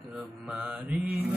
Kemarin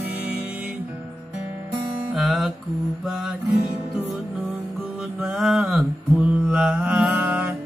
aku begitu nunggu nan pulang.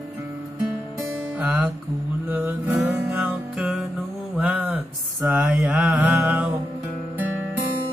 Aku lengau kenuan sayang.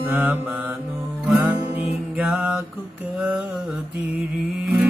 Nama nuan ninggalku ke diri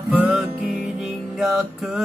pergi ninggal ke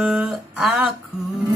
aku.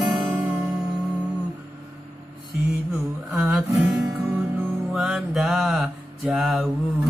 Sinu hatiku nuan dah jauh.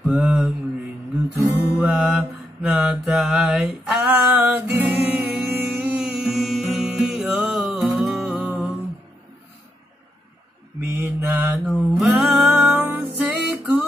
Pengrindu tua nadai agi. Oh. Minanuang siku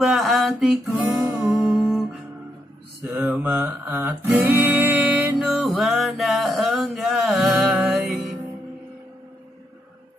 baatiku Semaati nuanda enggai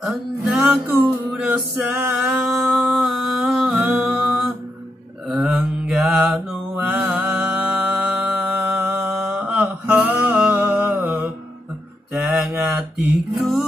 Andaku dosa. Enggak nuang Dan hatiku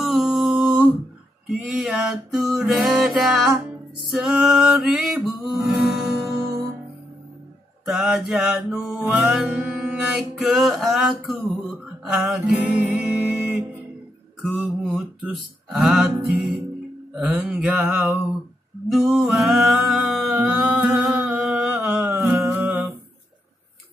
dia tuh reda seribu Tak januan ngai ke aku agi Ku mutus hati enggau dua.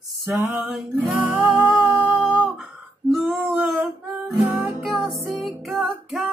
Sayang Nuan nak kasih kekangau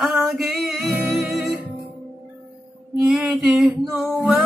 pulai agi Nyidih nuan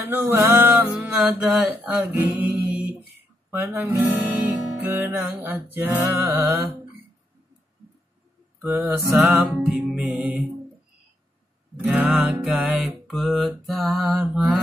Tanuan ada lagi Wanami kenang aja. Pesampi me Ngagai petara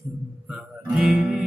Kembali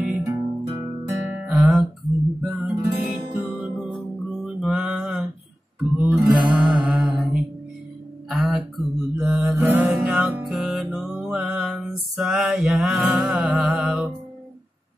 sayang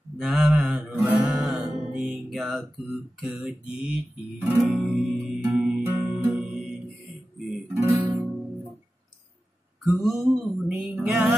Naman ninggalku ke diri. Kuninga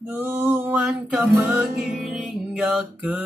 Nuan kau pergi ninggal ke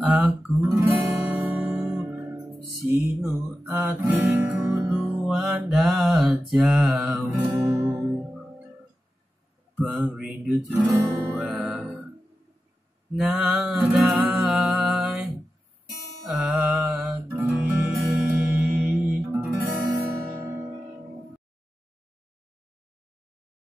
aku. Sinu hatiku nuan dah jauh pang rindu tua uh, Nada.